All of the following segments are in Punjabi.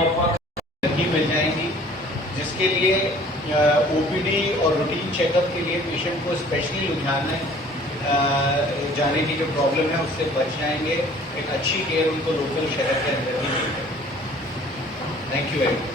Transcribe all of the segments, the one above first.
हैं वो आपको ही मिल जाएंगी जिसके लिए ओपीडी और रूटीन चेकअप के लिए पेशेंट को स्पेशली लुधियाना अ, जाने की जो प्रॉब्लम है उससे बच जाएंगे एक अच्छी केयर उनको लोकल शहर के अंदर ही मिलेगी thank you very much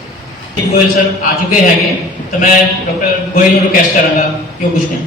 Goyal sir ਆ ਚੁੱਕੇ ਹੈਗੇ ਤਾਂ ਮੈਂ ਡਾਕਟਰ ਗੋਇਲ ਨੂੰ ਰਿਕਵੈਸਟ ਕਰਾਂਗਾ ਕਿ ਉਹ ਕੁਝ ਕਹੇ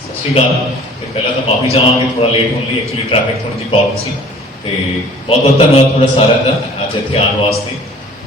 ਸਤਿ ਸ਼੍ਰੀ ਅਕਾਲ ਤੇ ਪਹਿਲਾਂ ਤਾਂ ਮਾਫੀ ਚਾਹਾਂਗੇ ਥੋੜਾ ਲੇਟ ਹੋਣ ਲਈ ਐਕਚੁਅਲੀ ਟ੍ਰੈਫਿਕ ਥੋੜੀ ਜਿਹੀ ਪ੍ਰੋਬਲਮ ਸੀ ਤੇ ਬਹੁਤ ਬਹੁਤ ਧੰਨਵਾਦ ਤੁਹਾਡਾ ਸਾਰਿਆਂ ਦਾ ਅੱਜ ਇੱਥੇ ਆਉਣ ਵਾਸਤੇ।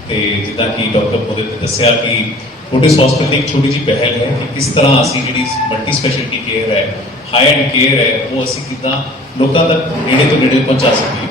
ਤੇ ਜਿੱਦਾਂ ਕਿ ਡਾਕਟਰ ਮੋਦੀ ਨੇ ਦੱਸਿਆ ਕਿ ਫੋਰਟਿਸ ਹਸਪੀਟਲ ਦੀ ਇੱਕ ਛੋਟੀ ਜਿਹੀ ਪਹਿਲ ਹੈ ਕਿ ਕਿਸ ਤਰ੍ਹਾਂ ਅਸੀਂ ਜਿਹੜੀ ਮਲਟੀ ਸਪੈਸ਼ਲਿਟੀ ਕੇਅਰ ਹੈ, ਹਾਈ ਐਂਡ ਕੇਅਰ ਹੈ, ਉਹ ਅਸੀਂ ਕਿੱਦਾਂ ਲੋਕਾਂ ਤੱਕ ਨੇੜੇ ਤੋਂ ਨੇੜੇ ਪਹੁੰਚਾ ਸਕੀਏ।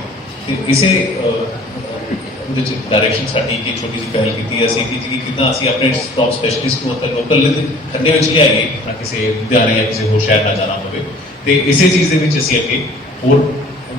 ਤੇ ਇਸੇ ਉਹਦੇ ਚ ਡਾਇਰੈਕਸ਼ਨ ਸਾਡੀ ਕਿ ਛੋਟੀ ਜਿਹੀ ਪਹਿਲ ਕੀਤੀ ਅਸੀਂ ਕਿ ਜੀ ਕਿਦਾਂ ਅਸੀਂ ਆਪਣੇ ਟੌਪ ਸਪੈਸ਼ਲਿਸਟ ਨੂੰ ਉੱਥੇ ਲੋਕਲ ਖੰਡੇ ਵਿੱਚ ਲਿਆਈਏ ਨਾ ਕਿਸੇ ਲੁਧਿਆਣੇ ਜਾਂ ਕਿਸੇ ਹੋਰ ਸ਼ਹਿਰ ਨਾ ਜਾਣਾ ਪਵੇ। ਤੇ ਇਸੇ ਚੀਜ਼ ਦੇ ਵਿੱਚ ਅਸੀਂ ਅੱਗੇ ਹੋਰ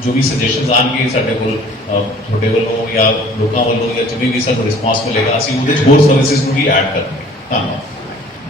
ਜੋ ਵੀ ਸੁਜੈਸ਼ਨਸ ਆਣਗੇ ਸਾਡੇ ਕੋਲ ਅਹ, ਤੁਹਾਡੇ ਵੱਲੋਂ ਜਾਂ ਲੋਕਾਂ ਵੱਲੋਂ ਜਾਂ ਜਿਵੇਂ ਵੀ ਸਾਨੂੰ ਰਿਸਪਾਂਸ ਮਿਲੇਗਾ ਅਸੀਂ ਉਹਦੇ ਚ ਹੋਰ ਸਰਵਿਸਿਜ਼ ਨੂੰ ਵੀ ਐਡ ਕਰਾਂਗੇ। ਧੰਨਵਾਦ।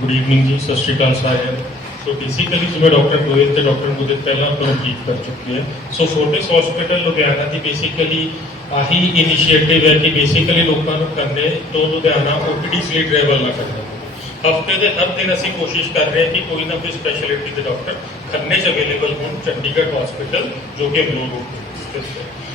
ਗੁੱਡ ਈਵਨਿੰਗ ਜੀ ਸਤਿ ਸ਼੍ਰੀ ਅਕਾਲ ਸਾਰਿਆਂ ਨੂੰ ਸੋ ਬੇਸਿਕਲੀ ਜਿਵੇਂ ਡਾਕਟਰ ਗੋਇਲ ਤੇ ਡਾਕਟਰ ਮੁਦਿਤ ਪਹਿਲਾਂ ਤੋਂ ਬਰੀਫ ਕਰ ਚੁੱਕੇ ਹੈ। ਸੋ ਫੋਰਟਿਸ ਹਸਪੀਟਲ ਲੁਧਿਆਣਾ ਦੀ ਬੇਸਿਕਲੀ ਆਹੀ ਇਨੀਸ਼ੀਏਟਿਵ ਹੈ ਕਿ ਬੇਸਿਕਲੀ ਲੋਕਾਂ ਨੂੰ ਖੰਨੇ ਤੋਂ ਲੁਧਿਆਣਾ ਓਪੀਡੀ ਲਈ ਟਰੈਵਲ ਨਾ ਕਰਨਾ। ਪਵੇ। ਹਫ਼ਤੇ ਦੇ ਹਰ ਦਿਨ ਅਸੀਂ ਕੋਸ਼ਿਸ਼ ਕਰ ਰਹੇ ਹਾਂ ਕਿ ਕੋਈ ਨਾ ਕੋਈ ਸਪੈਸ਼ਲਿਟੀ ਦੇ ਡਾਕਟਰ ਖੰਨੇ 'ਚ ਅਵੇਲੇਬਲ ਹੋਣ ਚੰਡੀਗੜ੍ਹ ਹਸਪੀਟਲ ਜੋ ਕਿ ਬਲੂ ਹੈ।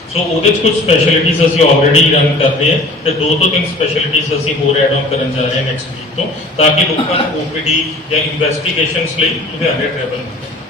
ਸੋ ਉਹਦੇ 'ਚ ਕੁਝ ਸਪੈਸ਼ਲਿਟੀਜ਼ ਅਸੀਂ ਆਲਰੇਡੀ ਰਨ ਕਰ ਰਹੇ ਹਾਂ ਤੇ ਦੋ ਤੋਂ ਤਿੰਨ ਸਪੈਸ਼ਲਿਟੀਜ਼ ਅਸੀਂ ਹੋਰ ਐਡ ਆਨ ਕਰਨ ਜਾ ਰਹੇ ਹਾਂ ਨੈਕਸਟ ਵੀਕ ਤੋਂ ਤਾਂ ਕਿ ਲੋਕਾਂ ਨੂੰ ਓਪੀਡੀ ਜਾਂ ਇਨਵੈਸਟੀਗੇਸ਼ਨਸ ਲਈ ਲੁਧਿਆਣੇ ਟਰੈਵਲ ਨਾ ਕਰਨਾ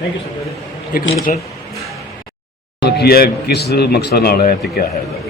ਥੈਂਕ ਯੂ ਇੱਕ ਮਿੰਟ ਸਰ ਕੀ ਹੈ ਕਿਸ ਮਕਸਦ ਨਾਲ ਹੈ ਤੇ ਕੀ ਹੈ? ਇਹਦਾ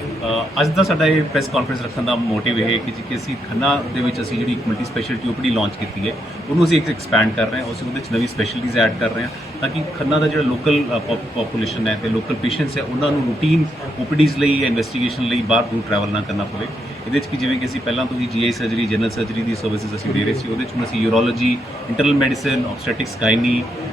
ਅੱਜ ਦਾ ਸਾਡਾ ਇਹ ਪ੍ਰੈਸ ਕਾਨਫਰੰਸ ਰੱਖਣ ਦਾ ਮੋਟਿਵ ਇਹ ਹੈ ਕਿ ਜੀ ਕਿ ਅਸੀਂ ਖੰਨਾ ਦੇ ਵਿੱਚ ਅਸੀਂ ਜਿਹੜੀ ਇੱਕ ਮਲਟੀ ਸਪੈਸ਼ਲਿਟੀ ਓਪੀਡੀ ਲਾਂਚ ਕੀਤੀ ਹੈ, ਉਹਨੂੰ ਅਸੀਂ ਇੱਕ ਐਕਸਪੈਂਡ ਕਰ ਰਹੇ ਹਾਂ ਉਸ ਉਹਦੇ ਵਿੱਚ ਨਵੀਂ ਸਪੈਸ਼ਲਿਟੀਜ਼ ਐਡ ਕਰ ਰਹੇ ਹਾਂ। ਤਾਂ ਕਿ ਖੰਨਾ ਦਾ ਜਿਹੜਾ ਲੋਕਲ ਪੋਪੂਲੇਸ਼ਨ ਹੈ ਤੇ ਲੋਕਲ ਪੇਸ਼ੈਂਟਸ ਹੈ, ਉਹਨਾਂ ਨੂੰ ਰੂਟੀਨ ਓਪੀਡੀਜ਼ ਲਈ ਜਾਂ ਇਨਵੈਸਟੀਗੇਸ਼ਨ ਲਈ ਬਾਹਰ ਦੂਰ ਟਰੈਵਲ ਨਾ ਕਰਨਾ ਪਵੇ। ਇਹਦੇ ਵਿੱਚ ਕਿ ਜਿਵੇਂ ਕਿ ਅਸੀਂ ਪਹਿਲਾਂ ਤੋਂ ਹੀ ਜੀਆਈ ਸਰਜਰੀ ਜਨਰਲ ਸਰਜਰੀ ਦੀ ਸਰਵਿਸਿਜ਼ ਅਸੀਂ ਦੇ ਰਹੇ ਸੀ, ਉਹਦੇ ਵਿੱਚ ਹੁਣ ਅਸੀਂ urology internal medicine obstetrics gynae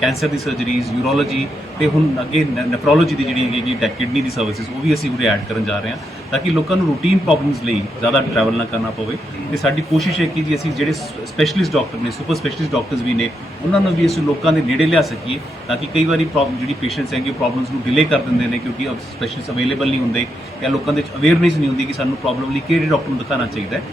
cancer ਦੀ ਸਰਜਰੀਜ਼ ਯੂਰੋਲੋਜੀ ਤੇ ਹੁਣ ਅੱਗੇ ਨੈਫਰੋਲੋਜੀ ਦੀ ਜਿਹੜੀ ਹੈਗੀ ਕਿ ਕਿਡਨੀ ਦੀ ਸਰਵਿਸਿਜ਼ ਉਹ ਵੀ ਅਸੀਂ ਉਰੇ ਐਡ ਕਰਨ ਜਾ ਰਹੇ ਹਾਂ। ਤਾਂ ਕਿ ਲੋਕਾਂ ਨੂੰ ਰੂਟੀਨ ਪ੍ਰੋਬਲਮਸ ਲਈ ਜ਼ਿਆਦਾ ਟਰੈਵਲ ਨਾ ਕਰਨਾ ਪਵੇ। ਤੇ ਸਾਡੀ ਕੋਸ਼ਿਸ਼ ਹੈ ਕਿ ਜੀ ਅਸੀਂ ਜਿਹੜੇ ਸਪੈਸ਼ਲਿਸਟ ਡਾਕਟਰ ਨੇ ਸੁਪਰ ਸਪੈਸ਼ਲਿਸਟ ਡਾਕਟਰਸ ਵੀ ਨੇ, ਉਹਨਾਂ ਨੂੰ ਵੀ ਅਸੀਂ ਲੋਕਾਂ ਦੇ ਨੇੜੇ ਲਿਆ ਸਕੀਏ ਤਾਂ ਕਿ ਕਈ ਵਾਰੀ ਪ੍ਰੋਬਲਮ ਜਿਹੜੀ ਪੇਸ਼ੈਂਟਸ ਹੈਗੇ ਪ੍ਰੋਬਲਮਸ ਨੂੰ ਡਿਲੇ ਕਰ ਦਿੰਦੇ ਨੇ ਕਿਉਂਕਿ ਸਪੈਸ਼ਲਿਸਟ ਅਵੇਲੇਬਲ ਨਹੀਂ ਹੁੰਦੇ ਜਾਂ ਲੋਕਾਂ ਦੇ ਵਿੱਚ ਅਵੇਅਰਨੈਸ ਨਹੀਂ ਹੁੰਦੀ ਕਿ ਸਾਨੂੰ ਪ੍ਰੋਬਲਮ ਲਈ ਕਿਹੜੇ ਡਾਕਟਰ ਨੂੰ ਦਿਖਾਉਣਾ ਚਾਹੀਦਾ ਹੈ।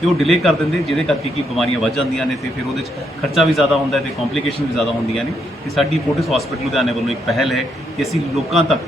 ਤੇ ਉਹ ਡਿਲੇ ਕਰ ਦਿੰਦੇ, ਜਿਹਦੇ ਕਰਕੇ ਕਿ ਬਿਮਾਰੀਆਂ ਵੱਧ ਜਾਂਦੀਆਂ ਨੇ ਤੇ ਫਿਰ ਉਹਦੇ 'ਚ ਖਰਚਾ ਵੀ ਜ਼ਿਆਦਾ ਹੁੰਦਾ ਹੈ ਤੇ ਕੰਪਲਿਕੇਸ਼ਨ ਵੀ ਜ਼ਿਆਦਾ ਹੁੰਦੀਆਂ ਨੇ। ਤੇ ਸਾਡੀ ਫੋਰਟਿਸ ਹਸਪੀਟਲ ਲੁਧਿਆਣੇ ਵੱਲੋਂ ਇੱਕ ਪਹਿਲ ਹੈ ਕਿ ਅਸੀਂ ਲੋਕਾਂ ਤੱਕ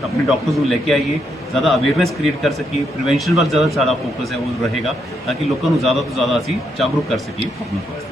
ਡਾਕਟਰਸ ਨੂੰ ਲੈ ਕੇ ਆਈਏ ਜ਼ਿਆਦਾ ਅਵੇਅਰਨੈਸ ਕ੍ਰੀਏਟ ਕਰ ਸਕੀਏ ਪ੍ਰੀਵੈਂਸ਼ਨ ਵੱਲ ਜ਼ਿਆਦਾ ਸਾਡਾ ਫੋਕਸ ਹੈ ਉਹ ਰਹੇਗਾ ਤਾਂ ਕਿ ਲੋਕਾਂ ਨੂੰ ਜ਼ਿਆਦਾ ਤੋਂ ਜ਼ਿਆਦਾ ਅਸੀਂ ਜਾਗਰੂਕ ਕਰ ਸਕੀਏ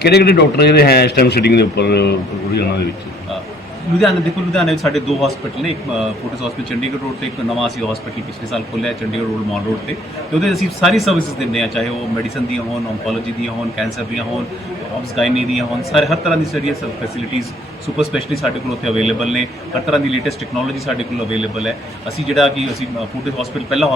ਕਿਹੜੇ ਕਿਹੜੇ ਡਾਕਟਰ ਜਿਹੜੇ ਹੈ ਇਸ ਟਾਈਮ ਸਿਟਿੰਗ ਦੇ ਉੱਪਰ ਲੁਧਿਆਣਾ ਦੇ ਵਿੱਚ ਲੁਧਿਆਣਾ ਦੇਖੋ ਲੁਧਿਆਣੇ ਵਿੱਚ ਸਾਡੇ ਦੋ ਹਸਪੀਟਲ ਨੇ ਇੱਕ ਫੋਰਟਿਸ ਹਸਪੀਟਲ ਚੰਡੀਗੜ੍ਹ ਰੋਡ ਤੇ ਇੱਕ ਨਵਾਂ ਅਸੀਂ ਹਸਪੀਟਲ ਪਿਛਲੇ ਸਾਲ ਖੋਲ੍ਹਿਆ ਚੰਡੀਗੜ੍ਹ ਰੋਡ ਮਾਲ ਰੋਡ ਤੇ ਤੇ ਉਹਦੇ ਅਸੀਂ ਸਾਰੀ ਸਰਵਿਸਿਜ਼ ਦਿੰਦੇ ਆ ਚਾਹੇ ਉਹ ਮੈਡੀਸਨ ਦੀਆਂ ਹੋਣ ਓਨਕੋਲੋਜੀ ਦੀਆਂ ਹੋਣ ਕੈਂਸਰ ਦੀਆਂ ਹੋਣ ਆਬਸ ਗਾਇਨੀ ਦੀਆਂ ਹੋਣ ਸਾਰੇ ਹਰ ਤਰ੍ਹਾਂ ਦੀ ਸਾਰੀਆਂ ਫੈਸਿਲਿਟੀਜ਼ ਸੁਪਰ ਸਪੈਸ਼ਲਿਸਟ ਸਾਡੇ ਕੋਲ ਉੱਥੇ ਅਵੇਲੇਬਲ ਨੇ। ਹਰ ਤਰ੍ਹਾਂ ਦੀ ਲੇਟੈਸਟ ਟੈਕਨੋਲੋਜੀ ਸਾਡੇ ਕੋਲ ਅਵੇਲੇਬਲ ਹੈ। ਅਸੀਂ ਜਿਹੜਾ ਕਿ, ਅਸੀਂ ਫੋਰਟਿਸ ਹਸਪੀਟਲ ਪਹਿਲਾ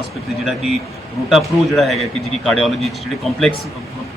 ਹਸਪੀਟਲ ਜਿਹੜਾ ਕਿ ਰੋਟਾ ਪ੍ਰੋ ਜਿਹੜਾ ਹੈਗਾ ਕਿ ਜਿਹੜੀ ਕਾਰਡੀਓਲੋਜੀ ਚ ਜਿਹੜੇ ਕੰਪਲੈਕਸ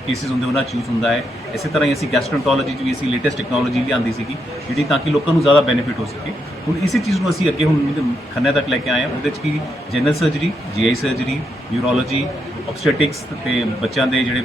ਕੇਸਿਸ ਹੁੰਦੇ, ਉਹਨਾਂ 'ਚ ਯੂਜ਼ ਹੁੰਦਾ ਹੈ। ਇਸੇ ਤਰ੍ਹਾਂ ਹੀ ਅਸੀਂ ਗੈਸਟ੍ਰੋਂਟੋਲੋਜੀ 'ਚ ਵੀ ਅਸੀਂ ਲੇਟੈਸਟ ਟੈਕਨੋਲੋਜੀ ਲਿਆਂਦੀ ਸੀਗੀ, ਜਿਹੜੀ ਤਾਂ ਕਿ ਲੋਕਾਂ ਨੂੰ ਜ਼ਿਆਦਾ ਬੈਨੀਫਿਟ ਹੋ ਸਕੇ। ਹੁਣ ਇਸੇ ਚੀਜ਼ ਨੂੰ ਅਸੀਂ ਅੱਗੇ ਹੁਣ ਖੰਨੇ ਤੱਕ ਲੈ ਕੇ ਆਏ ਹਾਂ। ਉਹਦੇ 'ਚ ਕੀ? General surgery GI surgery urology obstetrics ਤੇ ਬੱਚਿਆਂ ਦੇ ਜਿਹੜੇ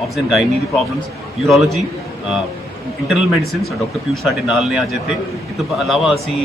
ਆਬਸ ਗਾਇਨੀ ਦੀ problems urology internal medicine so doctor Piyush ਸਾਡੇ ਨਾਲ ਨੇ ਅੱਜ ਇੱਥੇ। ਇਹ ਤੋਂ ਇਲਾਵਾ ਅਸੀਂ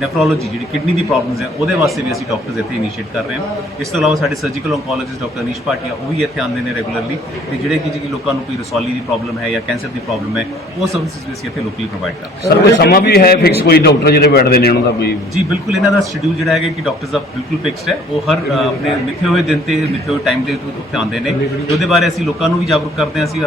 ਨੈਫਰੋਲੋਜੀ ਜਿਹੜੀ ਕਿਡਨੀ ਦੀ ਪ੍ਰੋਬਲਮਸ ਹੈ ਉਹਦੇ ਵਾਸਤੇ ਵੀ ਅਸੀਂ ਡਾਕਟਰਸ ਇੱਥੇ ਇਨੀਸ਼ੀਏਟ ਕਰ ਰਹੇ ਹਾਂ। ਇਸ ਤੋਂ ਇਲਾਵਾ ਸਾਡੇ surgical oncologist doctor Anish Bhatia ਉਹ ਵੀ ਇੱਥੇ ਆਉਂਦੇ ਨੇ ਰੈਗੂਲਰਲੀ ਤੇ ਜਿਹੜੇ ਕਿ ਜੀ ਲੋਕਾਂ ਨੂੰ ਕੋਈ ਰਸੌਲੀ ਦੀ ਪ੍ਰੋਬਲਮ ਹੈ ਜਾਂ ਕੈਂਸਰ ਦੀ ਪ੍ਰੋਬਲਮ ਹੈ ਉਹ ਸਰਵਿਸਿਜ਼ ਵੀ ਅਸੀਂ ਇੱਥੇ ਲੋਕਲੀ ਪ੍ਰੋਵਾਈਡ ਕਰ ਰਹੇ ਹਾਂ। ਸਰ ਕੋਈ ਸਮਾਂ ਵੀ ਹੈ ਫਿਕਸ ਕੋਈ ਡਾਕਟਰ ਜਿਹੜੇ ਬੈਠਦੇ ਨੇ ਉਹਨਾਂ ਦਾ ਕੋਈ? ਜੀ ਬਿਲਕੁਲ ਇਹਨਾਂ ਦਾ ਸ਼ਡਿਊਲ ਜਿਹੜਾ ਹੈਗਾ ਕਿ ਡਾਕਟਰਸ ਦਾ ਬਿਲਕੁਲ ਫਿਕਸਡ ਹੈ। ਉਹ ਹਰ ਆਪਣੇ ਮਿੱਥੇ ਹੋਏ ਦਿਨ ਤੇ ਮਿੱਥੇ ਹੋਏ ਟਾਈਮ ਤੇ ਉੱਥੇ ਆਉਂਦੇ ਨੇ। ਉਹਦੇ ਬਾਰੇ ਅਸੀਂ ਲੋਕਾਂ ਨੂੰ ਵੀ ਜਾਗਰੂਕ ਕਰਦੇ ਹਾਂ। ਅਸੀਂ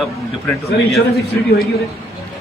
ਡਿਫਰੈਂਟ ਸਰ ਇੰਸ਼ੋਰੈਂਸ ਫੈਸਿਲਿਟੀ ਹੋਏਗੀ ਉਹਦੇ?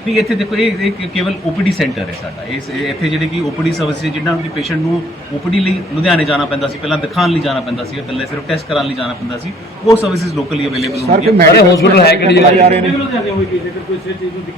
ਨਹੀਂ ਇੱਥੇ ਦੇਖੋ ਇਹ ਇਹ ਕੇਵਲ ਓਪੀਡੀ ਸੈਂਟਰ ਹੈ ਸਾਡਾ। ਇਸ ਇਹ ਇੱਥੇ ਜਿਹੜੇ ਕਿ ਓਪੀਡੀ ਸਰਵਿਸ ਜਿਨ੍ਹਾਂ ਨੂੰ ਪੇਸ਼ੈਂਟ ਨੂੰ ਓਪੀਡੀ ਲਈ ਲੁਧਿਆਣੇ ਜਾਣਾ ਪੈਂਦਾ ਸੀ ਪਹਿਲਾਂ ਦਿਖਾਉਣ ਲਈ ਜਾਣਾ ਪੈਂਦਾ ਸੀ ਪਹਿਲਾਂ ਸਿਰਫ ਟੈਸਟ ਕਰਾਉਣ ਲਈ ਜਾਣਾ ਪੈਂਦਾ ਸੀ ਉਹ ਸਰਵਿਸਿਜ਼ ਲੋਕਲੀ ਅਵੇਲੇਬਲ ਹੋਣਗੀਆਂ ਸਾਰੇ hospital ਹੈ ਕਿਹੜੀ ਜਗ੍ਹਾ? ਜਾ ਰਹੇ ਨੇ?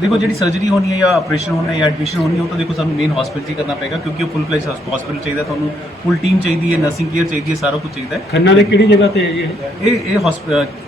ਦੇਖੋ ਜਿਹੜੀ ਸਰਜਰੀ ਹੋਣੀ ਹੈ ਜਾਂ ਆਪਰੇਸ਼ਨ ਹੋਣਾ ਹੈ ਜਾਂ ਐਡਮਿਸ਼ਨ ਹੋਣੀ ਹੈ ਉਹ ਤਾਂ ਦੇਖੋ ਸਾਨੂੰ ਮੇਨ ਹਸਪੀਟਲ 'ਚ ਹੀ ਕਰਨਾ ਪਏਗਾ ਕਿਉਂਕਿ ਉਹ ਫੁੱਲ ਫਲੈਜ ਹਸਪੀਟਲ ਚਾਹੀਦਾ ਤੁਹਾਨੂੰ ਫੁੱਲ ਟੀਮ ਚਾਹੀਦੀ ਹੈ ਨਰਸਿੰਗ ਕੇਅਰ ਚਾਹੀਦੀ ਹੈ ਸਾਰਾ ਕੁਝ ਚਾਹੀਦਾ ਹੈ। ਖੰਨਾ ਦੇ ਕਿਹੜੀ ਜਗ੍ਹਾ ਤੇ ਹੈ ਜੀ ਇਹ?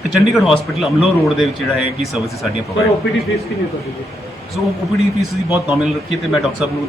ਇਹ ਚੰਡੀਗੜ੍ਹ ਹਸਪੀਟਲ ਅਮਲੋ ਰੋਡ ਦੇ ਵਿੱਚ ਜਿਹੜਾ ਹੈ ਕਿ ਸਰਵਿਸ ਸਾਡੀਆਂ ਪ੍ਰੋਵਾਈਡ ਓਪੀਡੀ ਫੀਸ ਕਿੰਨੀ ਤੁਹਾਡੀ? ਜੀ ਸੋ ਓਪੀਡੀ ਫੀਸ ਦੀ ਬਹੁਤ ਨੋਮੀਨਲ ਰੱਖੀ ਤੇ ਮੈਂ ਡਾਕਟਰ ਸਾਹਿਬ ਨੂੰ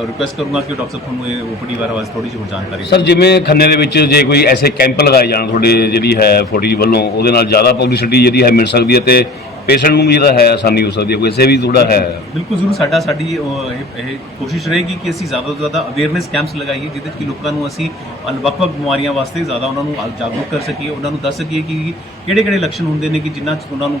ਰਿਕੁਐਸਟ ਕਰੂੰਗਾ ਕਿ ਡਾਕਟਰ ਸਾਹਿਬ ਤੁਹਾਨੂੰ ਇਹ ਓਪੀਡੀ ਬਾਰੇ ਵਾਸਤੇ ਥੋੜੀ ਜਿਹੀ ਹੋਰ ਜਾਣਕਾਰੀ ਸਰ ਜਿਵੇਂ ਖੰਨੇ ਦੇ ਵਿੱਚ ਜੇ ਕੋਈ ਐਸੇ ਕੈਂਪ ਲਗਾਏ ਜਾਣ ਤੁਹਾਡੇ ਜਿਹੜੀ ਹੈ ਫੋਟੀ ਵੱਲੋਂ ਉਹਦੇ ਨਾਲ ਜ਼ਿਆਦਾ ਪਬਲਿਸਿਟੀ ਜਿਹੜੀ ਹੈ ਮਿਲ ਸਕਦੀ ਹੈ ਤੇ ਪੇਸ਼ੈਂਟ ਨੂੰ ਵੀ ਜਿਹੜਾ ਹੈ ਆਸਾਨੀ ਹੋ ਸਕਦੀ ਹੈ ਕੋਈ ਇਸੇ ਵੀ ਥੋੜਾ ਹੈ। ਬਿਲਕੁਲ ਜ਼ਰੂਰ ਸਾਡਾ ਸਾਡੀ ਉਹ ਇਹ ਇਹ ਕੋਸ਼ਿਸ਼ ਰਹੇਗੀ ਕਿ ਅਸੀਂ ਜ਼ਿਆਦਾ ਤੋਂ ਜ਼ਿਆਦਾ ਅਵੇਅਰਨੈਸ ਕੈਂਪਸ ਲਗਾਈਏ ਜਿਹਦੇ 'ਚ ਕਿ ਲੋਕਾਂ ਨੂੰ ਅਸੀਂ ਵੱਖ-ਵੱਖ ਬਿਮਾਰੀਆਂ ਵਾਸਤੇ ਜ਼ਿਆਦਾ ਉਹਨਾਂ ਨੂੰ ਜਾਗਰੂਕ ਕਰ ਸਕੀਏ ਉਹਨਾਂ ਨੂੰ ਦੱਸ ਸਕੀਏ ਕਿ ਕਿਹੜੇ-ਕਿਹੜੇ ਲੱਛਣ ਹੁੰਦੇ ਨੇ ਕਿ ਜਿਨ੍ਹਾਂ 'ਚ ਉਹਨਾਂ ਨੂੰ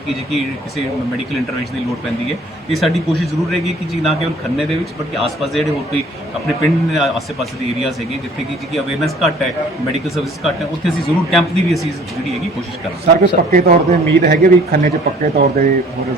ਕਿ ਜੇ ਕਿ ਕਿਸੇ ਮੈਡੀਕਲ ਇੰਟਰਵੈਂਸ਼ਨ ਦੀ ਲੋੜ ਪੈਂਦੀ ਹੈ। ਇਹ ਸਾਡੀ ਕੋਸ਼ਿਸ਼ ਜ਼ਰੂਰ ਰਹੇਗੀ ਕਿ ਜੀ ਨਾ ਕੇਵਲ ਖੰਨੇ ਦੇ ਵਿੱਚ ਬਲਕਿ ਆਸ-ਪਾਸ ਦੇ ਜਿਹੜੇ ਹੋਰ ਕੋਈ ਆਪਣੇ ਪਿੰਡ ਦੇ ਆਸੇ-ਪਾਸੇ ਦੇ ਏਰੀਆਜ਼ ਹੈਗੇ ਜਿੱਥੇ ਕਿ ਜੀ ਕਿ ਅਵੇਅਰਨੈਸ ਘੱਟ ਹੈ ਮੈਡੀਕਲ ਸਰਵਿਸ ਘੱਟ ਹੈ ਉੱਥੇ ਅਸੀਂ ਜ਼ਰੂਰ ਕੈਂਪ ਦੀ ਵੀ ਅਸੀਂ ਜਿਹੜੀ ਹੈਗੀ ਕੋਸ਼ਿਸ਼ ਕਰਾਂਗੇ। ਸਰ ਕੋਈ ਪੱਕੇ ਤੌਰ ਤੇ ਉਮੀਦ ਹੈਗੀ ਵੀ ਖੰਨੇ 'ਚ ਪੱਕੇ ਤੌਰ ਹੋਰ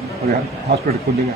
ਹਸਪੀਟਲ ਖੁੱਲੇਗਾ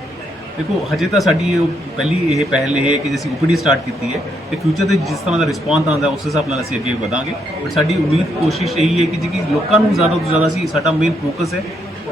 ਦੇਖੋ ਹਜੇ ਤਾਂ ਸਾਡੀ ਇਹ ਪਹਿਲੀ ਇਹ ਪਹਿਲ ਇਹ ਹੈ ਕਿ ਜੇ ਅਸੀਂ ਓਪੀਡੀ ਸਟਾਰਟ ਕੀਤੀ ਹੈ ਤੇ ਫਿਊਚਰ ਤੇ ਜਿਸ ਤਰ੍ਹਾਂ ਦਾ ਰਿਸਪੌਂਸ ਆਉਂਦਾ ਉਸ ਹਿਸਾਬ ਨਾਲ ਅਸੀਂ ਅੱਗੇ ਵਧਾਂਗੇ। ਬਟ ਸਾਡੀ ਉਮੀਦ ਕੋਸ਼ਿਸ਼ ਇਹੀ ਹੈ ਕਿ ਜੀ ਕਿ ਲੋਕਾਂ ਨੂੰ ਜ਼ਿਆਦਾ ਤੋਂ ਜ਼ਿਆਦਾ ਸੀ ਸਾਡਾ ਮੇਨ ਫੋਕਸ ਹੈ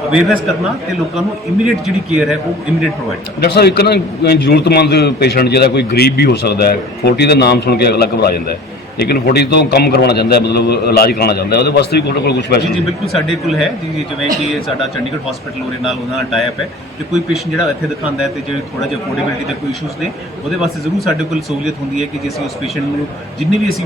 ਅਵੇਅਰਨੈਸ ਕਰਨਾ ਤੇ ਲੋਕਾਂ ਨੂੰ ਇਮੀਡੀਏਟ ਜਿਹੜੀ ਕੇਅਰ ਹੈ ਉਹ ਇਮੀਡੀਏਟ ਪ੍ਰੋਵਾਈਡ ਕਰਨਾ। ਡਾਕਟਰ ਸਾਹਿਬ ਇੱਕ ਨਾ ਜ਼ਰੂਰਤਮੰਦ ਪੇਸ਼ੈਂਟ ਜਿਹੜਾ ਕੋਈ ਗਰੀਬ ਵੀ ਹੋ ਸਕਦਾ ਹੈ 40 ਦਾ ਨਾਮ ਸੁਣ ਕੇ ਅਗਲਾ ਘਬਰਾ ਜਾਂਦਾ ਹੈ। ਲੇਕਿਨ 40 ਤੋਂ ਕੰਮ ਕਰਵਾਉਣਾ ਚਾਹੁੰਦਾ ਹੈ ਮਤਲਬ ਇਲਾਜ ਕਰਾਉਣਾ ਚਾਹੁੰਦਾ ਹੈ ਉਹਦੇ ਵਾਸਤੇ ਵੀ ਤੁਹਾਡੇ ਕੋਲ ਕੁਝ ਜੀ ਸਪੈਸ਼ਲ ਜੀ ਬਿਲਕੁਲ ਸਾਡੇ ਕੋਲ ਹੈ ਜੀ ਜਿਵੇਂ ਕਿ ਇਹ ਸਾਡਾ ਚੰਡੀਗੜ੍ਹ ਹਸਪੀਟਲ ਉਹਦੇ ਨਾਲ ਉਹਨਾਂ ਦਾ ਟਾਈਪ ਹੈ ਤੇ ਕੋਈ ਪੇਸ਼ੈਂਟ ਜਿਹੜਾ ਇੱਥੇ ਦਿਖਾਉਂਦਾ ਹੈ ਤੇ ਜਿਹੜੇ ਥੋੜਾ ਜਿਹਾ ਅਫੋਰਡੇਬਿਲਿਟੀ ਦੇ ਕੋਈ ਇਸ਼ੂਜ਼ ਨੇ ਉਹਦੇ ਵਾਸਤੇ ਜ਼ਰੂਰ ਸਾਡੇ ਕੋਲ ਸਹੂਲੀਅਤ ਹੁੰਦੀ ਹੈ ਕਿ ਜੇ ਅਸੀਂ ਉਸ ਪੇਸ਼ੈਂਟ ਨੂੰ ਜਿੰਨੀ ਵੀ ਅਸੀਂ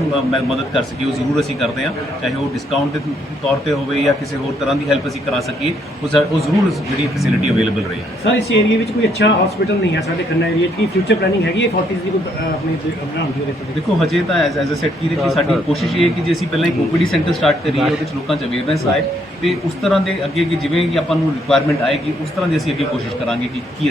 ਮਦਦ ਕਰ ਸਕੀਏ ਉਹ ਜ਼ਰੂਰ ਅਸੀਂ ਕਰਦੇ ਹਾਂ ਚਾਹੇ ਉਹ ਡਿਸਕਾਊਂਟ ਦੇ ਤੌਰ ਤੇ ਹੋਵੇ ਜਾਂ ਕਿਸੇ ਹੋਰ ਤਰ੍ਹਾਂ ਦੀ ਹੈਲਪ ਅਸੀਂ ਕਰਾ ਸਕੀਏ ਉਹ ਜ਼ਰੂਰ ਜਿਹੜੀ ਫੈਸਿਲਿਟੀ ਅਵੇਲੇਬਲ ਰਹੇ ਸਰ ਇਸ ਏਰੀਆ ਵਿੱਚ ਕੋਈ ਅੱਛਾ ਹਸਪੀਟਲ ਨਹੀਂ ਹੈ ਸਾਡੇ ਖੰਨਾ ਏਰੀਆ ਕੀ ਫਿਊਚਰ ਪਲੈਨਿੰਗ ਹੈਗੀ ਹੈ 40 ਦੀ ਕੋਈ ਆਪਣੀ ਬਣਾਉਣ ਦੀ ਦੇਖੋ ਹਜੇ ਤਾਂ ਐਜ਼ ਐਜ਼ ਅ ਸੈਟ ਕੀ ਦੇਖੀ ਸਾਡੀ ਕੋਸ਼ਿਸ਼ ਇਹ ਹੈ ਕਿ ਜੇ ਅਸੀਂ ਪਹਿਲਾਂ ਇੱਕ ਓਪੀਡੀ ਸੈਂਟਰ ਸਟਾਰਟ ਕਰੀਏ ਉਹਦੇ ਵਿੱਚ ਲੋਕਾਂ 'ਚ ਅਵੇਅਰਨੈਸ ਆਏ ਤੇ ਉਸ ਤਰ੍ਹਾਂ ਦੇ ਅੱਗੇ ਅੱਗੇ ਜਿਵੇਂ ਕਿ ਆਪਾਂ ਨੂੰ ਰਿਕੁਆਇਰਮੈਂਟ ਆਏਗੀ ਉਸ ਤਰ੍ਹਾਂ ਦੀ ਅਸੀਂ ਅੱਗੇ ਕੋਸ਼ਿਸ਼ ਕਰਾਂਗੇ ਕਿ ਕੀ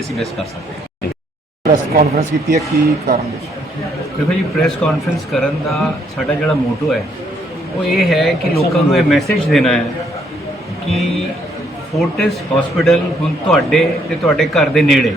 ਅਸੀਂ ਬੈਸਟ ਕਰ ਸਕਦੇ ਹਾਂ। ਪ੍ਰੈਸ ਕਾਨਫਰੰਸ ਕੀਤੀ ਹੈ ਕੀ ਕਾਰਨ ਦੇ ਦੇਖੋ ਜੀ ਪ੍ਰੈਸ ਕਾਨਫਰੰਸ ਕਰਨ ਦਾ ਸਾਡਾ ਜਿਹੜਾ ਮੋਟੋ ਹੈ ਉਹ ਇਹ ਹੈ ਕਿ ਲੋਕਾਂ ਨੂੰ ਇਹ ਮੈਸੇਜ ਦੇਣਾ ਹੈ ਕਿ ਫੋਰਟਿਸ ਹਸਪੀਟਲ ਹੁਣ ਤੁਹਾਡੇ ਤੇ ਤੁਹਾਡੇ ਘਰ ਦੇ ਨੇੜੇ।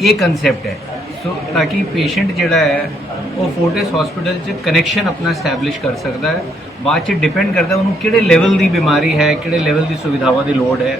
ਇਹ ਕਨਸੈਪਟ ਹੈ। ਸੋ ਤਾਂ ਕਿ ਪੇਸ਼ੈਂਟ ਜਿਹੜਾ ਹੈ ਉਹ ਫੋਰਟਿਸ ਹਸਪੀਟਲ 'ਚ ਕਨੈਕਸ਼ਨ ਆਪਣਾ ਸਟੈਬਲਿਸ਼ ਕਰ ਸਕਦਾ ਹੈ। ਬਾਅਦ 'ਚ ਡਿਪੈਂਡ ਕਰਦਾ ਉਹਨੂੰ ਕਿਹੜੇ ਲੈਵਲ ਦੀ ਬਿਮਾਰੀ ਹੈ, ਕਿਹੜੇ ਲੈਵਲ ਦੀ ਸੁਵਿਧਾਵਾਂ ਦੀ ਲੋੜ ਹੈ।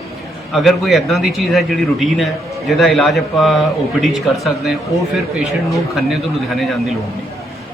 ਅਗਰ ਕੋਈ ਐਦਾਂ ਦੀ ਚੀਜ਼ ਹੈ ਜਿਹੜੀ ਰੂਟੀਨ ਹੈ, ਜਿਹਦਾ ਇਲਾਜ ਆਪਾਂ ਓਪੀਡੀ 'ਚ ਕਰ ਸਕਦੇ ਹਾਂ, ਉਹ ਫਿਰ ਪੇਸ਼ੈਂਟ ਨੂੰ ਖੰਨੇ ਤੋਂ ਲੁਧਿਆਣੇ ਜਾਣ ਦੀ ਲੋੜ ਨਹੀਂ।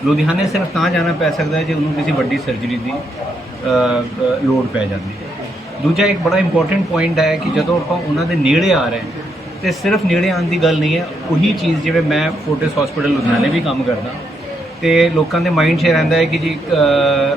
ਲੁਧਿਆਣੇ ਸਿਰਫ ਤਾਂ ਜਾਣਾ ਪੈ ਸਕਦਾ ਹੈ ਜੇ ਉਹਨੂੰ ਕਿਸੇ ਵੱਡੀ ਸਰਜਰੀ ਦੀ ਲੋੜ ਪੈ ਜਾਂਦੀ ਹੈ। ਦੂਜਾ ਇੱਕ ਬੜਾ ਇੰਪੋਰਟੈਂਟ ਪੁਆਇੰਟ ਹੈ ਕਿ ਜਦੋਂ ਆਪਾਂ ਉਹਨਾਂ ਦੇ ਨੇੜੇ ਆ ਰਹੇ ਹਾਂ, ਤੇ ਸਿਰਫ ਨੇੜੇ ਆਉਣ ਦੀ ਗੱਲ ਨਹੀਂ ਹੈ, ਉਹੀ ਚੀਜ਼ ਜਿਵੇਂ ਮੈਂ ਫੋਰਟਿਸ ਹਸਪੀਟਲ ਲੁਧਿਆਣੇ ਵੀ ਕੰਮ ਕਰਦਾ ਤੇ ਲੋਕਾਂ ਦੇ ਮਾਈਂਡ 'ਚ ਇਹ ਰਹਿੰਦਾ ਹੈ ਕਿ ਜੀ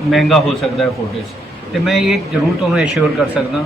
ਮਹਿੰਗਾ ਹੋ ਸਕਦਾ ਹੈ ਫੋਰਟਿਸ ਤੇ ਮੈਂ ਇਹ ਜ਼ਰੂਰ ਤੁਹਾਨੂੰ ਐਸ਼ੋਰ ਕਰ ਸਕਦਾ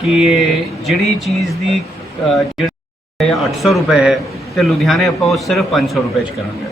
ਕਿ ਜਿਹੜੀ ਚੀਜ਼ ਦੀ ਅ, ਜਿਹੜੀ 800 ਰੁਪਏ ਹੈ ਤੇ ਲੁਧਿਆਣੇ ਆਪਾਂ ਉਹ ਸਿਰਫ 500 ਰੁਪਏ 'ਚ ਕਰਾਂਗੇ।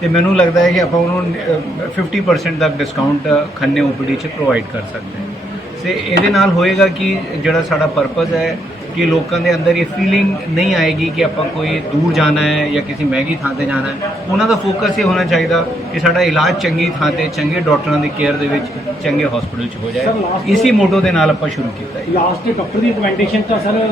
ਤੇ ਮੈਨੂੰ ਲੱਗਦਾ ਹੈ ਕਿ ਆਪਾਂ ਉਹਨੂੰ ਅ, 50% ਤੱਕ ਡਿਸਕਾਊਂਟ ਖੰਨੇ ਓਪੀਡੀ 'ਚ ਪ੍ਰੋਵਾਈਡ ਕਰ ਸਕਦੇ ਹਾਂ। ਤੇ ਇਹਦੇ ਨਾਲ ਹੋਏਗਾ ਕਿ ਜਿਹੜਾ ਸਾਡਾ ਪਰਪਸ ਹੈ ਕਿ ਲੋਕਾਂ ਦੇ ਅੰਦਰ ਇਹ ਫੀਲਿੰਗ ਨਹੀਂ ਆਏਗੀ ਕਿ ਆਪਾਂ ਕੋਈ ਦੂਰ ਜਾਣਾ ਹੈ ਜਾਂ ਕਿਸੇ ਮਹਿੰਗੀ ਥਾਂ ਤੇ ਜਾਣਾ ਹੈ। ਉਹਨਾਂ ਦਾ ਫੋਕਸ ਇਹ ਹੋਣਾ ਚਾਹੀਦਾ ਕਿ ਸਾਡਾ ਇਲਾਜ ਚੰਗੀ ਥਾਂ ਤੇ ਚੰਗੇ ਡਾਕਟਰਾਂ ਦੀ ਕੇਅਰ ਦੇ ਵਿੱਚ ਚੰਗੇ ਹਸਪੀਟਲ 'ਚ ਹੋ ਜਾਏ। ਇਸੀ ਮੋਟੋ ਦੇ ਨਾਲ ਆਪਾਂ ਸ਼ੁਰੂ ਕੀਤਾ ਹੈ। ਲਾਸਟ ਤੇ ਡਾਕਟਰ ਦੀ ਰਿਕਮੈਂਡੇਸ਼ਨ ਤਾਂ ਸਰ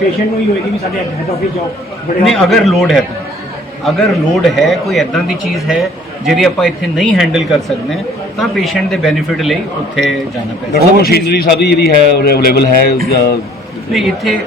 ਪੇਸ਼ੈਂਟ ਨੂੰ ਹੀ ਹੋਏਗੀ ਵੀ ਸਾਡੇ ਹੈਡ ਆਫਿਸ ਜਾਓ ਨਹੀਂ ਅਗਰ ਲੋਡ ਹੈ ਤਾਂ। ਅਗਰ ਲੋਡ ਹੈ ਕੋਈ ਐਦਾਂ ਦੀ ਚੀਜ਼ ਹੈ ਜਿਹੜੀ ਆਪਾਂ ਇੱਥੇ ਨਹੀਂ ਹੈਂਡਲ ਕਰ ਸਕਦੇ ਤਾਂ ਪੇਸ਼ੈਂਟ ਦੇ ਬੈਨੀਫਿਟ ਲਈ ਉੱਥੇ ਜਾਣਾ ਪੈਂਦਾ। ਉਹ ਮਸ਼ੀਨਰੀ ਸਾਰੀ ਜਿਹੜੀ ਹੈ ਅਵੇਲੇਬਲ ਹੈ ਨਹੀਂ ਇੱਥੇ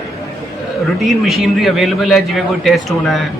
ਰੂਟੀਨ ਮਸ਼ੀਨਰੀ ਅਵੇਲੇਬਲ ਹੈ ਜਿਵੇਂ ਕੋਈ ਟੈਸਟ ਹੋਣਾ ਹੈ।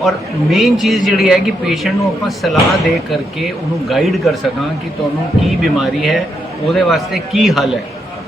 ਔਰ ਮੇਨ ਚੀਜ਼ ਜਿਹੜੀ ਹੈ ਕਿ ਪੇਸ਼ੈਂਟ ਨੂੰ ਆਪਾਂ ਸਲਾਹ ਦੇ ਕਰਕੇ ਉਹਨੂੰ ਗਾਈਡ ਕਰ ਸਕਾਂ ਕਿ ਤੁਹਾਨੂੰ ਕੀ ਬਿਮਾਰੀ ਹੈ ਉਹਦੇ ਵਾਸਤੇ ਕੀ ਹੱਲ ਹੈ।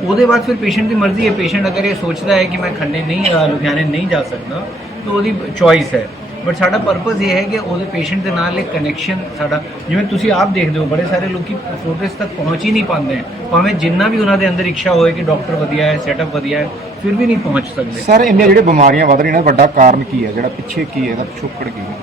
ਉਹਦੇ ਬਾਅਦ ਫਿਰ ਪੇਸ਼ੈਂਟ ਦੀ ਮਰਜ਼ੀ ਹੈ। ਪੇਸ਼ੈਂਟ ਅਗਰ ਇਹ ਸੋਚਦਾ ਹੈ ਕਿ ਮੈਂ ਖੰਨੇ ਨਹੀਂ ਲੁਧਿਆਣੇ ਨਹੀਂ ਜਾ ਸਕਦਾ ਤਾਂ ਉਹਦੀ ਚੋਇਸ ਹੈ। ਬਟ ਸਾਡਾ ਪਰਪਸ ਇਹ ਹੈ ਕਿ ਉਹਦੇ ਪੇਸ਼ੈਂਟ ਦੇ ਨਾਲ ਇੱਕ ਕਨੈਕਸ਼ਨ ਸਾਡਾ ਜਿਵੇਂ ਤੁਸੀਂ ਆਪ ਦੇਖਦੇ ਹੋ ਬੜੇ ਸਾਰੇ ਲੋਕੀ ਫੋਟੋਸ ਤੱਕ ਪਹੁੰਚ ਹੀ ਨਹੀਂ ਪਾਉਂਦੇ। ਭਾਵੇਂ ਜਿੰਨਾ ਵੀ ਉਹਨਾਂ ਦੇ ਅੰਦਰ ਇੱਛਾ ਹੋਏ ਕਿ ਡਾਕਟਰ ਵਧੀਆ ਹੈ ਸੈਟਅਪ ਵਧੀਆ ਹੈ ਫਿਰ ਵੀ ਨਹੀਂ ਪਹੁੰਚ ਸਕਦੇ। ਸਰ ਇੰਨੀਆਂ ਜਿਹੜੇ ਬਿਮਾਰੀਆਂ ਵੱਧ ਰਹੀਆਂ ਨੇ ਵੱਡਾ ਕਾਰਨ ਕੀ ਹੈ? ਜਿਹੜਾ ਪਿੱਛੇ ਕੀ ਹੈ? ਇਹਦਾ ਪਿਛੋਕੜ ਕੀ ਹੈ?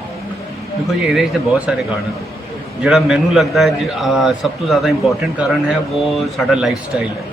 ਦੇਖੋ ਜੀ ਇਹਦੇ ਵਿੱਚ ਤਾਂ ਬਹੁਤ ਸਾਰੇ ਕਾਰਨ ਹਨ ਜਿਹੜਾ ਮੈਨੂੰ ਲੱਗਦਾ ਹੈ ਜੀ, ਅਹ, ਸਭ ਤੋਂ ਜ਼ਿਆਦਾ ਇੰਪੋਰਟੈਂਟ ਕਾਰਨ ਹੈ ਉਹ ਸਾਡਾ ਲਾਈਫ ਸਟਾਈਲ ਹੈ।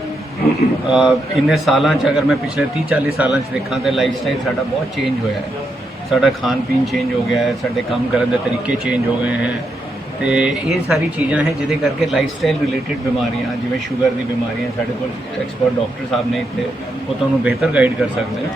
ਅਹ, ਇੰਨੇ ਸਾਲਾਂ 'ਚ ਅਗਰ ਮੈਂ ਪਿਛਲੇ 30 40 ਸਾਲਾਂ 'ਚ ਦੇਖਾਂ ਤੇ ਲਾਈਫ ਸਟਾਈਲ ਸਾਡਾ ਬਹੁਤ ਚੇਂਜ ਹੋਇਆ ਹੈ। ਸਾਡਾ ਖਾਣ ਪੀਣ ਚੇਂਜ ਹੋ ਗਿਆ ਹੈ ਸਾਡੇ ਕੰਮ ਕਰਨ ਦੇ ਤਰੀਕੇ ਚੇਂਜ ਹੋ ਗਏ ਹੈ। ਤੇ ਇਹ ਸਾਰੀ ਚੀਜ਼ਾਂ ਹੈ ਜਿਹਦੇ ਕਰਕੇ ਲਾਈਫ ਸਟਾਈਲ ਰਿਲੇਟਡ ਬਿਮਾਰੀਆਂ ਜਿਵੇਂ ਸ਼ੂਗਰ ਦੀ ਬਿਮਾਰੀਆਂ ਸਾਡੇ ਕੋਲ ਐਕਸਪਰਟ ਡਾਕਟਰ ਸਾਹਿਬ ਨੇ ਇੱਥੇ ਉਹ ਤੁਹਾਨੂੰ ਬਿਹਤਰ ਗਾਈਡ ਕਰ ਸਕਦੇ ਆ।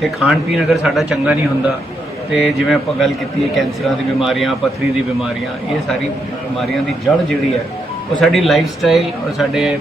ਤੇ ਖਾਣ ਪੀਣ ਅਗਰ ਸਾਡਾ ਚੰਗਾ ਨਹੀਂ ਹੁੰਦਾ ਤੇ ਜਿਵੇਂ ਆਪਾਂ ਗੱਲ ਕੀਤੀ ਹੈ ਕੈਂਸਰਾਂ ਦੀ ਬਿਮਾਰੀਆਂ ਪੱਥਰੀ ਦੀ ਬਿਮਾਰੀਆਂ ਇਹ ਸਾਰੀ ਬਿਮਾਰੀਆਂ ਦੀ ਜੜ ਜਿਹੜੀ ਹੈ ਉਹ ਸਾਡੀ ਲਾਈਫ ਸਟਾਈਲ ਔਰ ਸਾਡੇ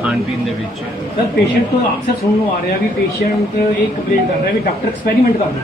ਖਾਣ ਪੀਣ ਦੇ ਵਿੱਚ। ਸਰ ਪੇਸ਼ੈਂਟ ਤੋਂ ਅਕਸਰ ਸੁਣਨ ਨੂੰ ਆ ਰਿਹਾ ਵੀ ਪੇਸ਼ੈਂਟ ਇਹ ਕੰਪਲੇਂਟ ਕਰ ਰਿਹਾ ਵੀ ਡਾਕਟਰ ਐਕਸਪੈਰੀਮੈਂਟ ਕਰ ਰਿਹਾ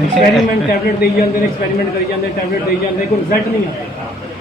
ਐਕਸਪੈਰੀਮੈਂਟ ਟੈਬਲੇਟ ਦੇਈ ਜਾਂਦੇ ਨੇ ਐਕਸਪੈਰੀਮੈਂਟ ਕਰੀ ਜਾਂਦੇ ਟੈਬਲੇਟ ਦੇਈ ਜਾਂਦੇ ਕੋਈ ਰਿਜ਼ਲਟ ਨਹੀਂ ਆਉਂਦਾ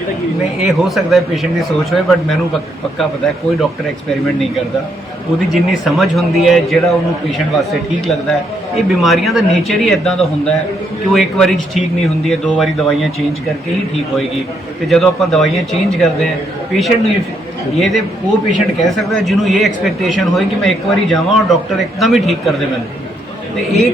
ਨਹੀਂ, ਇਹ ਹੋ ਸਕਦਾ ਹੈ ਪੇਸ਼ੈਂਟ ਦੀ ਸੋਚ ਹੋਵੇ ਬਟ ਮੈਨੂੰ ਪੱਕ- ਪੱਕਾ ਪਤਾ ਹੈ, ਕੋਈ ਡਾਕਟਰ ਐਕਸਪੈਰੀਮੈਂਟ ਨਹੀਂ ਕਰਦਾ। ਉਹਦੀ ਜਿੰਨੀ ਸਮਝ ਹੁੰਦੀ ਹੈ, ਜਿਹੜਾ ਉਹਨੂੰ ਪੇਸ਼ੈਂਟ ਵਾਸਤੇ ਠੀਕ ਲੱਗਦਾ ਹੈ, ਇਹ ਬਿਮਾਰੀਆਂ ਦਾ ਨੇਚਰ ਹੀ ਇਦਾਂ ਦਾ ਹੁੰਦਾ ਹੈ ਕਿ ਉਹ ਇੱਕ ਵਾਰੀ 'ਚ ਠੀਕ ਨਹੀਂ ਹੁੰਦੀ ਹੈ, ਦੋ ਵਾਰੀ ਦਵਾਈਆਂ ਚੇਂਜ ਕਰਕੇ ਹੀ ਠੀਕ ਹੋਏਗੀ। ਤੇ ਜਦੋਂ ਆਪਾਂ ਦਵਾਈਆਂ ਚੇਂਜ ਕਰਦੇ ਹਾਂ ਪੇਸ਼ੈਂਟ ਨੂੰ ਇਹ- ਇਹ ਤੇ ਉਹ ਪੇਸ਼ੈਂਟ ਕਹਿ ਸਕਦਾ ਹੈ, ਜਿਹਨੂੰ ਇਹ ਐਕਸਪੈਕਟੇਸ਼ਨ ਹੋਏ ਕਿ ਮੈਂ ਇੱਕ ਵਾਰੀ ਜਾਵਾਂ ਔਰ ਡਾਕਟਰ ਇੱਕਦਮ ਹੀ ਠੀਕ ਕਰ ਦੇ ਮੈਨੂੰ। ਤੇ ਇਹ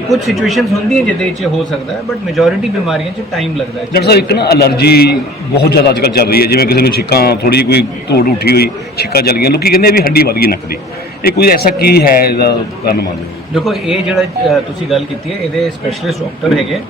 ਕੁਝ ਸਿਚੁਏਸ਼ਨਸ ਹੁੰਦੀਆਂ ਜਿਹਦੇ 'ਚ ਹੋ ਸਕਦਾ ਹੈ ਬਟ ਮੈਜੋਰਿਟੀ ਬਿਮਾਰੀਆਂ 'ਚ ਟਾਈਮ ਲੱਗਦਾ ਹੈ। ਡਾਕਟਰ ਸਾਹਿਬ ਇੱਕ ਨਾ ਅਲਰਜੀ ਬਹੁਤ ਜ਼ਿਆਦਾ ਅੱਜਕੱਲ ਚੱਲ ਰਹੀ ਹੈ ਜਿਵੇਂ ਕਿਸੇ ਨੂੰ ਛਿੱਕਾਂ ਥੋੜੀ ਕੋਈ ਧੂੜ ਉੱਠੀ ਹੋਈ ਛਿੱਕਾਂ ਚੱਲ ਗਈਆਂ ਲੋਕੀ ਕਹਿੰਦੇ ਵੀ ਹੱਡੀ ਵੱਧ ਗਈ ਨੱਕ ਦੀ। ਇਹ ਕੋਈ ਐਸਾ ਕੀ ਹੈ ਇਹਦਾ ਕਾਰਨ ਮੰਨਦੇ ਹੋ? ਦੇਖੋ ਇਹ ਜਿਹੜਾ ਅ, ਤੁਸੀਂ ਗੱਲ ਕੀਤੀ ਹੈ ਇਹਦੇ ਸਪੈਸ਼ਲਿਸਟ ਡਾਕਟਰ ਹੈਗੇ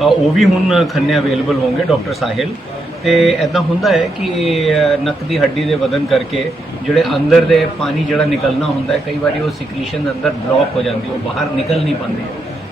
ਉਹ ਵੀ ਹੁਣ ਖੰਨੇ ਅਵੇਲੇਬਲ ਹੋਣਗੇ, ਡਾਕਟਰ ਸਾਹਿਲ। ਤੇ ਐਦਾਂ ਹੁੰਦਾ ਹੈ ਕਿ ਨੱਕ ਦੀ ਹੱਡੀ ਦੇ ਵਧਨ ਕਰਕੇ ਜਿਹੜੇ ਅੰਦਰ ਦੇ ਪਾਣੀ ਜਿਹੜਾ ਨਿਕਲਣਾ ਹੁੰਦਾ ਹੈ, ਕਈ ਵਾਰੀ ਉਹ ਸਿਕ੍ਰੀਸ਼ਨ ਅੰਦਰ ਬਲੌਕ ਹੋ ਜਾਂਦੀ ਉਹ ਬਾਹਰ ਨਿਕਲ ਨਹੀਂ ਪਾਉਂਦੀ।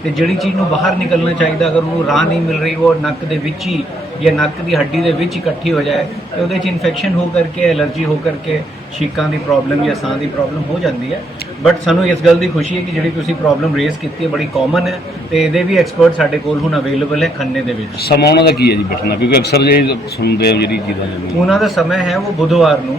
ਤੇ ਜਿਹੜੀ ਚੀਜ਼ ਨੂੰ ਬਾਹਰ ਨਿਕਲਣਾ ਚਾਹੀਦਾ, ਅਗਰ ਉਹਨੂੰ ਰਾਹ ਨਹੀਂ ਮਿਲ ਰਹੀ, ਉਹ ਨੱਕ ਦੇ ਵਿੱਚ ਹੀ ਜਾਂ ਨੱਕ ਦੀ ਹੱਡੀ ਦੇ ਵਿੱਚ ਇਕੱਠੀ ਹੋ ਜਾਏ, ਤੇ ਉਹਦੇ 'ਚ ਇਨਫੈਕਸ਼ਨ ਹੋ ਕਰਕੇ ਐਲਰਜੀ ਹੋ ਕਰਕੇ, ਛੀਕਾਂ ਦੀ ਪ੍ਰੋਬਲਮ ਜਾਂ ਸਾਹ ਦੀ ਪ੍ਰੋਬਲਮ ਹੋ ਜਾਂਦੀ ਹੈ। ਬਟ ਸਾਨੂੰ ਇਸ ਗੱਲ ਦੀ ਖੁਸ਼ੀ ਹੈ ਕਿ ਜਿਹੜੀ ਤੁਸੀਂ ਪ੍ਰੋਬਲਮ ਰੇਜ਼ ਕੀਤੀ ਹੈ ਬੜੀ ਕਾਮਨ ਹੈ ਤੇ ਇਹਦੇ ਵੀ ਐਕਸਪਰਟ ਸਾਡੇ ਕੋਲ ਹੁਣ ਅਵੇਲੇਬਲ ਹੈ ਖੰਨੇ ਦੇ ਵਿੱਚ। ਸਮਾਂ ਉਹਨਾਂ ਦਾ ਕੀ ਹੈ ਜੀ ਬੈਠਣਾ ਕਿਉਂਕਿ ਅਕਸਰ ਜੇ ਸੁਣਦੇ ਆ ਜਿਹੜੀ ਚੀਜ਼ਾਂ ਜਾਂਦੀਆਂ ਉਹਨਾਂ ਦਾ ਸਮਾਂ ਹੈ ਉਹ ਬੁੱਧਵਾਰ ਨੂੰ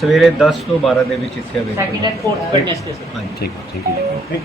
ਸਵੇਰੇ 10 ਤੋਂ 12 ਦੇ ਵਿੱਚ ਇੱਥੇ available second and fourth fitness ਦੇ ਹਾਂਜੀ। ਠੀਕ ਠੀਕ ਹੈ।